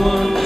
one.